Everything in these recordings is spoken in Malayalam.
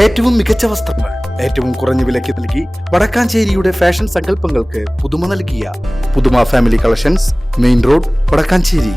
ഏറ്റവും മികച്ച വസ്ത്രങ്ങൾ ഏറ്റവും കുറഞ്ഞ വിലയ്ക്ക് നൽകി വടക്കാഞ്ചേരിയുടെ ഫാഷൻ സങ്കല്പങ്ങൾക്ക് പുതുമ നൽകിയ Puthuma Family Collections Main Road Vadakkanchery.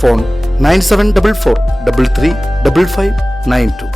Phone nine seven double four double three double five nine two.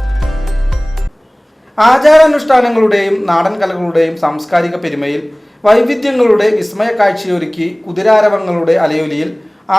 ആചാരാനുഷ്ഠാനങ്ങളുടെയും നാടൻ കലകളുടെയും സാംസ്കാരിക പെരുമയിൽ വൈവിധ്യങ്ങളുടെ വിസ്മയ കാഴ്ചയൊരുക്കി കുതിരാരവങ്ങളുടെ അലയൊലിയിൽ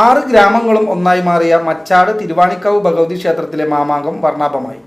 ആറ് ഗ്രാമങ്ങളും ഒന്നായി മാറിയ മച്ചാട് തിരുവാണിക്കാവ് ഭഗവതി ക്ഷേത്രത്തിലെ മാമാങ്കം വർണാഭമായി.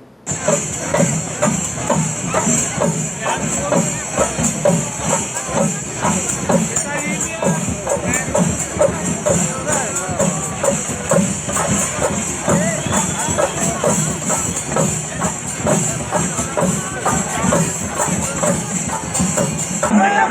Venga,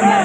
venga.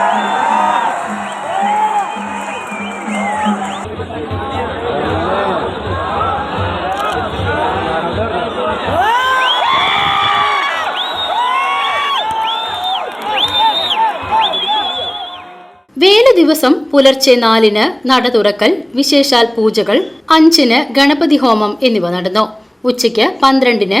വേല ദിവസം പുലർച്ചെ നാലിന് നട തുറക്കൽ വിശേഷാൽ പൂജകൾ അഞ്ചിന് ഗണപതി ഹോമം എന്നിവ നടന്നു. ഉച്ചയ്ക്ക് പന്ത്രണ്ടിന്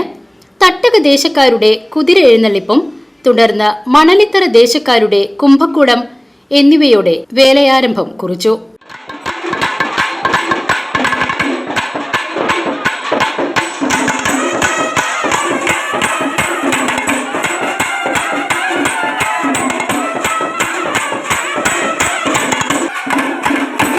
തട്ടക ദേശക്കാരുടെ കുതിര എഴുന്നള്ളിപ്പും തുടർന്ന് മണലിത്തറ ദേശക്കാരുടെ കുംഭക്കുടം എന്നിവയോടെ വേലയാരംഭം കുറിച്ചു.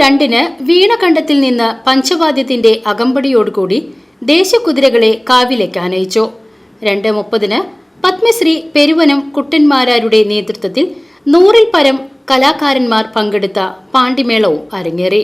രണ്ടിന് വീണകണ്ഠത്തിൽ നിന്ന് പഞ്ചവാദ്യത്തിന്റെ അകമ്പടിയോടുകൂടി ദേശകുതിരകളെ കാവിലേക്ക് ആനയിച്ചു. രണ്ട് മുപ്പതിന് പത്മശ്രീ പെരുവനം കുട്ടന്മാരാരുടെ നേതൃത്വത്തിൽ നൂറിൽ പരം കലാകാരന്മാർ പങ്കെടുത്ത പാണ്ടിമേളവും അരങ്ങേറി.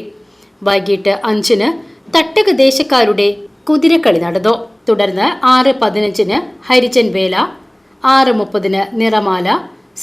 വൈകിട്ട് അഞ്ചിന് തട്ടക ദേശക്കാരുടെ കുതിരക്കളി നടന്നു. തുടർന്ന് ആറ് പതിനഞ്ചിന് ഹരിജൻ വേല ആറ് മുപ്പതിന് നിറമാല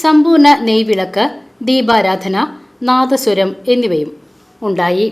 സമ്പൂർണ നെയ്വിളക്ക് ദീപാരാധന നാദസ്വരം എന്നിവയും ഉണ്ടായി.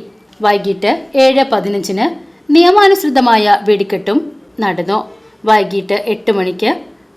വൈകിട്ട് ഏഴ് പതിനഞ്ചിന് നിയമാനുസൃതമായ വെടിക്കെട്ടും നടന്നു. വൈകിട്ട് എട്ട് മണിക്ക്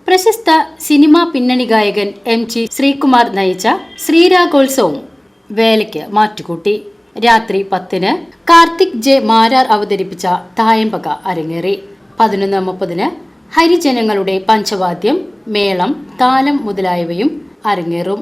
പ്രശസ്ത സിനിമാ പിന്നണി ഗായകൻ എം ജി ശ്രീകുമാർ നയിച്ച ശ്രീരാഗോത്സവം വേലയ്ക്ക് മാറ്റുകൂട്ടി. രാത്രി പത്തിന് കാർത്തിക് ജെ മാരാർ അവതരിപ്പിച്ച തായമ്പക അരങ്ങേറി. പതിനൊന്ന് മുപ്പതിന് ഹരിജനങ്ങളുടെ പഞ്ചവാദ്യം മേളം താലം മുതലായവയും അരങ്ങേറും.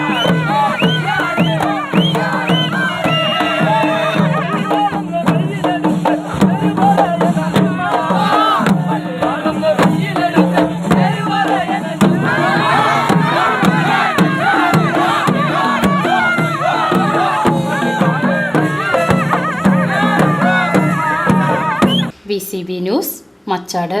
V C B news Machad